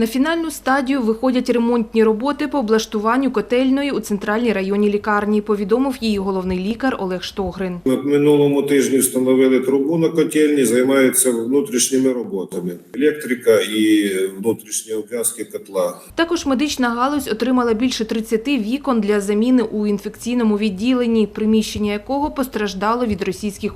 На фінальну стадію виходять ремонтні роботи по облаштуванню котельної у центральній районній лікарні, повідомив її головний лікар Олег Штогрин. На минулому тижні встановили трубу на котельні, займаються внутрішніми роботами. Електрика і внутрішні обв'язки котла. Також медична галузь отримала більше 30 вікон для заміни у інфекційному відділенні, приміщення якого постраждало від російських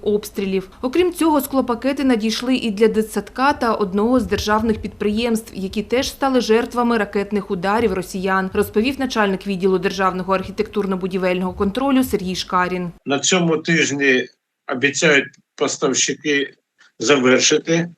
обстрілів. Окрім цього, склопакети надійшли і для дитсадка та одного з державних підприємств, які теж стали жертвами ракетних ударів росіян, розповів начальник відділу державного архітектурно-будівельного контролю Сергій Шкарін. На цьому тижні обіцяють поставщики завершити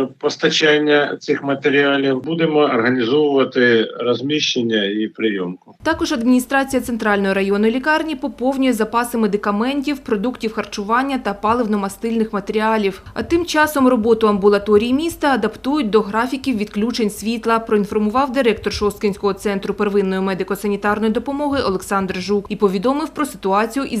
постачання цих матеріалів. Будемо організовувати розміщення і прийомку. Також адміністрація центральної районної лікарні поповнює запаси медикаментів, продуктів харчування та паливно-мастильних матеріалів. А тим часом роботу амбулаторії міста адаптують до графіків відключень світла. Проінформував директор Шосткинського центру первинної медико-санітарної допомоги Олександр Жук і повідомив про ситуацію із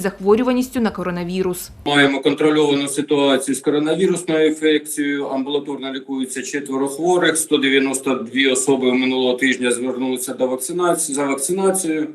захворюваністю на коронавірус. Маємо контрольовану ситуацію з коронавірусною інфекцією. Амбулаторно лікуються четверо хворих. 192 особи минулого тижня звернулися до вакцинації за вакцинацією.